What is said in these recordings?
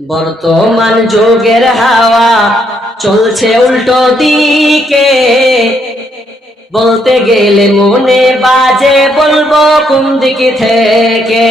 বর্তমান যোগের হাওয়া চলছে উল্টো দিকে। বলতে গেলে মনে বাজে বলব কোন দিকে থেকে?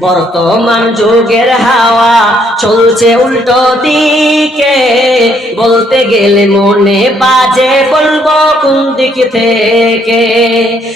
বর্তমান যুগের হাওয়া চলছে উল্টো দিকে। বলতে গেলে মনে বাজে বলব কোন দিক থেকে?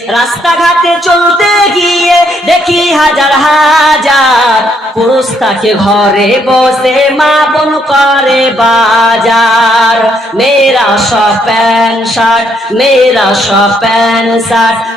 রাস্তাঘাটে চলতে গিয়ে দেখি হাজার হাজার পুরুষ তাকে ঘরে বসে মা বোন করে বাজার। মেয়েরা সব প্যান্ট শার্ট মেয়েরা সব প্যান্ট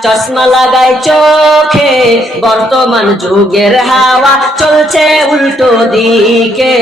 চশমা লাগাই চোখে, বর্তমান যুগের হাওয়া চলছে উল্টো দিকে।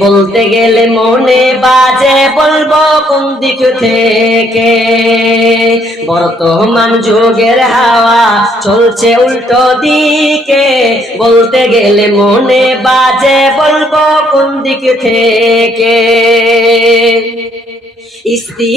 বলতে গেলে মনে বাজে বলব কোন দিক থেকে? বর্তমান যুগের হাওয়া চলছে উল্টো দিকে। বলতে গেলে মনে বাজে বলব কোন দিক থেকে? স্ত্রী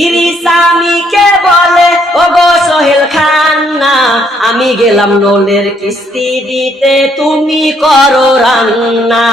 গেলাম লোনের কিস্তি দিতে, তুমি করো রান্না।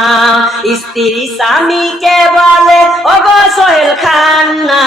স্ত্রী স্বামীকে বলে সোহেল খান না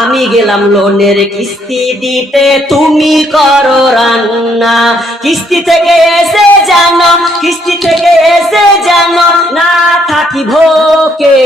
আমি গেলাম লোনের কিস্তি দিতে, তুমি করো রান্না। কিস্তি থেকে এসে জানো, কিস্তি থেকে এসে জানো, না থাকি ভোকে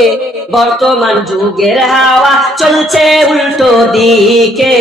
বর্তমান যুগের হাওয়া চলছে উল্টো দিকে।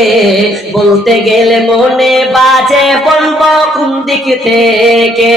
বলতে গেলে মনে বাজে বলব কোন দিক থেকে?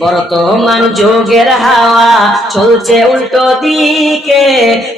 বর্তমান যুগের হাওয়া চলছে উল্টো দিকে।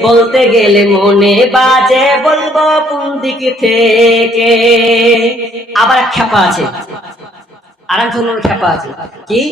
বলতে গেলে মনে বাজে বলব কোন দিক থেকে? আবার খেপা আছে। আর কি?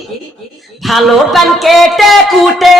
ভালো প্যান কেটে কুটে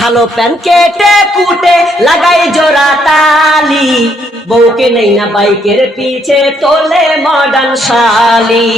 ভালো প্যান কেটে কুটে লাগাই জোড়া তালি। বউকে নেই না বাইকের পিছে তোলে মডার্ন শালি।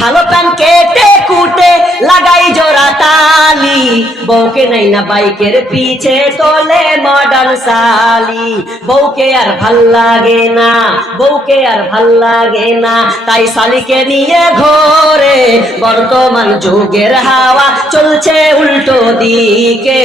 ভালো প্যান কেটে কুটে লাগাই জোড়া তালি। বউকে নেই না বাইকের পিছে তোলে মডার্ন শালি। বউকে আর ভালো লাগে না, বউকে আর ভালো লাগে না। তাই শালিকে নিয়ে ঘোরে, বর্তমান যুগের হাওয়া চলছে উল্টো দিকে।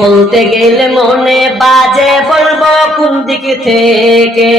বলতে গেলে মনে বাজে, বলব কোন দিক থেকে।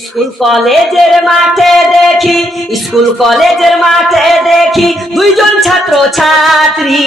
স্কুল কলেজের মাঠে দেখি, স্কুল কলেজের মাঠে দেখি দুইজন ছাত্র ছাত্রী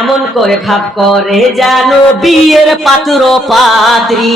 এমন করে ভাব করে জানো বিয়ের পাত্র পাত্রী।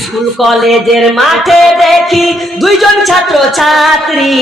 স্কুল কলেজের মাঠে দেখি দুইজন ছাত্র ছাত্রী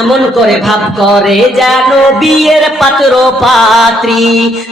এমন করে ভাব করে জানো বিয়ের পাত্র পাত্রী।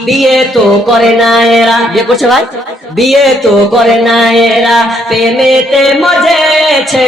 বিয়ে তো করে না এরা। বিয়ে করছে ভাই? বিয়ে তো করে না এরা, প্রেমেতে মজেছে।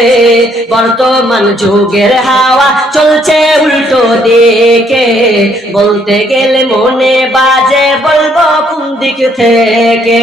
বর্তমান যুগের হাওয়া চলছে উল্টো দিকে। বলতে গেলে মনে বাজে বলব কোন দিক থেকে।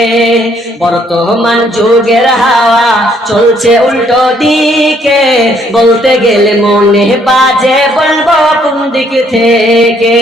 বর্তমান যুগের হাওয়া চলছে উল্টো দিকে। বলতে গেলে মনে বাজে বলব কোন দিক থেকে।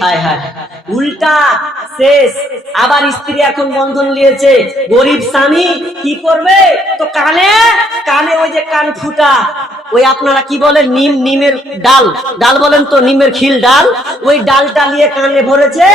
হায় হায় উল্টা, শেষ। আবার স্ত্রী এখন বন্ধন নিয়েছে। গরিব স্বামী, কি করবে? তো কানে কানে ওই যে কান ফুটা। ওই আপনারা কি বলেন? নিম, নিমের ডাল। ডাল বলেন তো, নিমের খিল ডাল? ওই ডালটা নিয়ে কানে ভরেছে,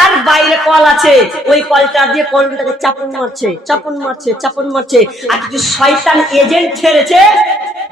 আর বাইরে কল আছে। ওই কলটা দিয়ে কলটাকে চাপন মারছে চাপন মারছে চাপন মারছে। আর কিছু শয়তান এজেন্ট ছেড়েছে,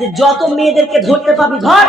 যে যত মেয়েদেরকে ধরতে পাবি ধর,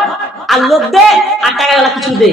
আর লোক দে, আর টাকাগুলা কিছু দে।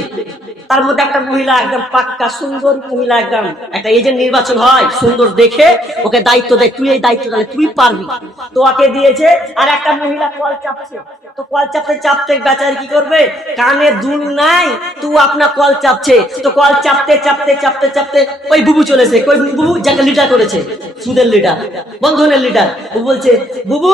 তার মধ্যে একটা মহিলা একদম পাক্কা, সুন্দর মহিলা একদম, একটা এজেন্ট নির্বাচন হয়, সুন্দর দেখে ওকে দায়িত্ব দেয়। তুই এই দায়িত্ব তাহলে তুই পারবি। তো ওকে দিয়েছে, আর একটা মহিলা কল চাপছে। তো কল চাপতে চাপতে বেচারি কি করবে? কানে দুল নাই তুই আপনা কল চাপছে। তো কল চাপতে চাপতে চাপতে চাপতে ওই বুবু চলেছে ওই বুবু? যাকে লিডার করেছে, সুদের লিডার বন্ধনের লিডার ও বলছে, বুবু,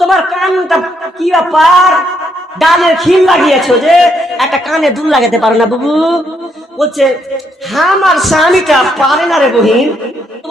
তোমার কানটা কি ব্যাপার? ডালের খিল লাগিয়েছো যে একটা কানে দুল লাগাতে পারো না, বাবু। বলছে, আমার স্বামীটা পারে না রে বহিন।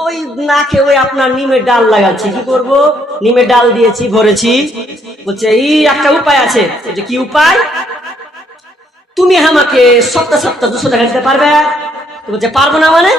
ওই নাকে ওই আপনার নিমের ডাল লাগাচ্ছি, কি করব? নিমের ডাল দিয়েছি, ভরেছি। বলছে, এই একটা উপায় আছে। যে কি উপায়? তুমি আমাকে সপ্তাহ সপ্তাহ দুশো টাকা দিতে পারবে। বলছে, পারব না মানে?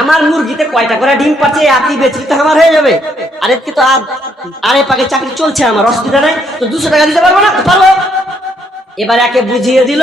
আমার মুরগিতে কয়টা করে ডিম পাচ্ছে আপনি বেচি তো আমার হয়ে যাবে। আরে তো আর আরে পাকে চাকরি চলছে আমার, অসুবিধা নাই। তো দুশো টাকা দিতে পারব না? পারব। এবার একে বুঝিয়ে দিল,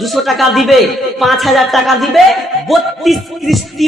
দুশো টাকা দিবে, পাঁচ হাজার টাকা দিবে, বত্রিশ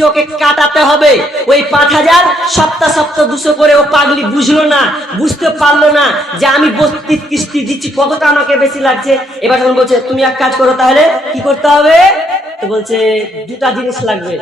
ওকে কাটাতে হবে। ওই পাঁচ হাজার সপ্তাহ সপ্তাহ দুশো করে ও পাগলি বুঝলো না, বুঝতে পারল না যে আমি বত্রিশ কিস্তি দিচ্ছি কতটা আমাকে বেশি লাগছে। এবার তখন বলছে, তুমি এক কাজ করো তাহলে, কি করতে হবে? তো বলছে, দুটা জিনিস লাগবে।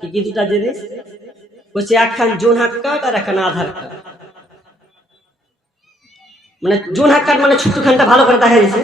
কি কি দুটা জিনিস? বলছে একখান জোন হাত কার্ড আর একখান আধার কার্ড মানে জোন হাত কার্ড মানে ছোট্টখানটা ভালো করে দেখা যাচ্ছে।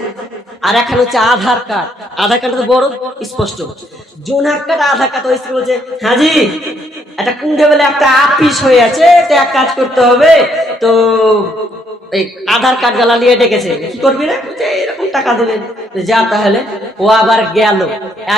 আর এখানে হচ্ছে আধার কার্ড। আধার কার্ডটা তো বড় স্পষ্ট। জোনার কার্ড, আধার কার্ড, ওই স্কুল বলছে হ্যাঁ জি একটা কুণ্ঠে বলে একটা আপিস হয়ে আছে, তো এক কাজ করতে হবে, তো আধার কার্ড গালা নিয়ে ডেকেছে। কি করবি রে? এরকম টাকা দেবেন যা তাহলে। ও আবার গেল।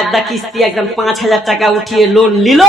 একটা কিস্তি একদম পাঁচ হাজার টাকা উঠিয়ে লোন নিল,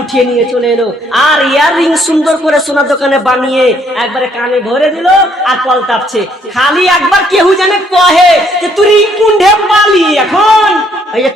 উঠিয়ে নিয়ে চলে এলো। আর ইয়াররিং সুন্দর করে সোনার দোকানে বানিয়ে একবারে কানে ভরে দিল আর পলতাপছে খালি একবার কেউ জানে কহে যে তুই কুণ্ঠে পালি এখন।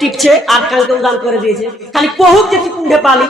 টিপছে, আর কানকে উদান করে দিয়েছে। খালি কহুক যে, তুই কুণ্ঠে পালি।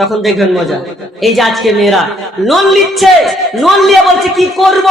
তখন দেখবেন মজা। এই যে আজকে মেয়েরা লোন নিচ্ছে লোন নিয়ে বলছে, কি করব?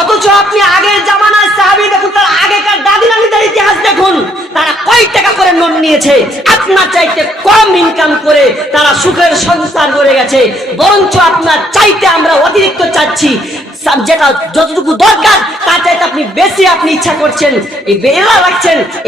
অথচ আপনি আগের জামানায় সাহাবি দেখুন, তার আগেকার দাদি নানিদের ইতিহাস দেখুন, তারা কয় টাকা করে লোন নিয়েছে? আপনার চাইতে কম ইনকাম করে তারা সুখের সংসার করে গেছে। বরঞ্চ আপনার চাইতে আমরা অতিরিক্ত চাচ্ছি। যেটা যতটুকু দরকার চাইতে আপনি বেশি আপনি ইচ্ছা করছেন, এই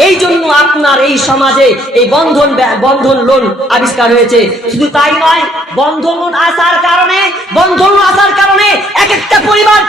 এই জন্য আপনার এই সমাজে এই বন্ধন বন্ধন লোন আবিষ্কার হয়েছে। শুধু তাই নয়, বন্ধন লোন আসার কারণে, বন্ধন আসার কারণে এক একটা পরিবার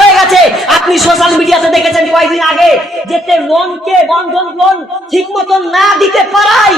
হয়ে গেছে। আপনি সোশ্যাল মিডিয়াতে দেখেছেন কয়েকদিন আগে, যেতে লোনকে বন্ধন লোন ঠিক মতন না দিতে পারায়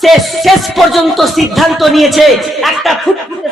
সে শেষ পর্যন্ত সিদ্ধান্ত নিয়েছে। একটা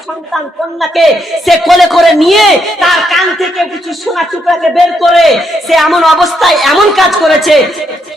সন্তান কন্যাকে সে কোলে করে নিয়ে তার কান থেকে কিছু সোনা টুকরাকে বের করে, সে এমন অবস্থায় এমন কাজ করেছে,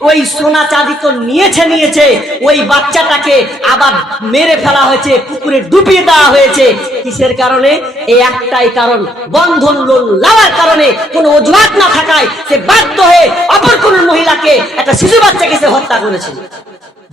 ওই সোনা চাঁদি তো নিয়েছে নিয়েছে, ওই বাচ্চাটাকে আবার মেরে ফেলা হয়েছে, পুকুরে ডুবিয়ে দেওয়া হয়েছে। কিসের কারণে? এই একটাই কারণ, বন্ধন লোন লাগার কারণে কোনো অজুহাত না থাকায় সে বাধ্য হয়ে অপর কোন মহিলাকে, একটা শিশু বাচ্চাকে সে হত্যা করেছে।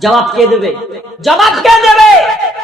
জবাব কে দেবে? জবাব কে দেবে?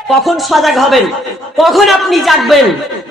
কখন সজাগ হবেন? কখন আপনি জাগবেন?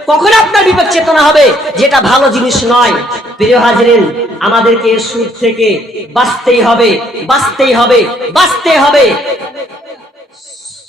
কখন আপনার বিবেক চেতনা হবে? যেটা ভালো জিনিস নয়। প্রিয় হাজিরেন, আমাদেরকে সুদ থেকে বাঁচতেই হবে বাঁচতেই হবে, বাঁচতে হবে।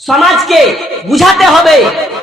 সমাজকে বুঝাতে হবে।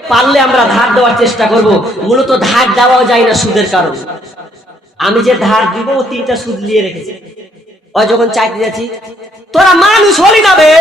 পারলে আমরা ধার দেওয়ার চেষ্টা করব। মূলত ধার দেওয়াও যায় না সুদের কারণ। আমি যে ধার দিব তিনটা সুদ নিয়ে রেখেছে। ও যখন চাইতে যাচ্ছি, তোরা মানুষ হলি না বে।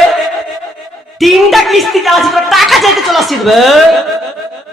তিনটা কিস্তি চালাচ্ছি, তোরা টাকা চাইতে চলে বে।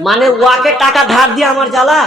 মানে ওকে টাকা ধার দিয়ে আমার জ্বালা।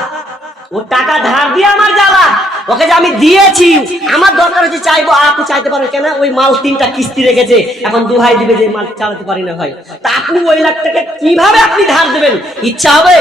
ও টাকা ধার দিয়ে আমার জ্বালা। ওকে যে আমি দিয়েছি, আমার দরকার হচ্ছে চাইব আপনি চাইতে পারেন কেন? ওই মাল তিনটা কিস্তি রেখেছে, এখন দু ভাই দিবে যে মাল চালাতে পারি না ভাই। তা আপনি ওই লাখ টাকা কীভাবে আপনি ধার দেবেন? ইচ্ছা হবে?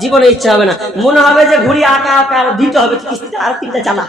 জীবনে ইচ্ছা হবে না। মনে হবে যে ঘুরি আঁকা আঁকা আরও দিতে হবে, কিস্তিটা, আর তিনটা চালা।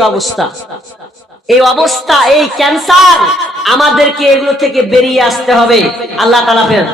অবস্থা। এই অবস্থা, এই ক্যান্সার আমাদেরকে এগুলো থেকে বেরিয়ে আসতে হবে। আল্লাহ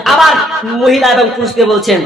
আবার মহিলা এবং পুরুষকে বলছেন।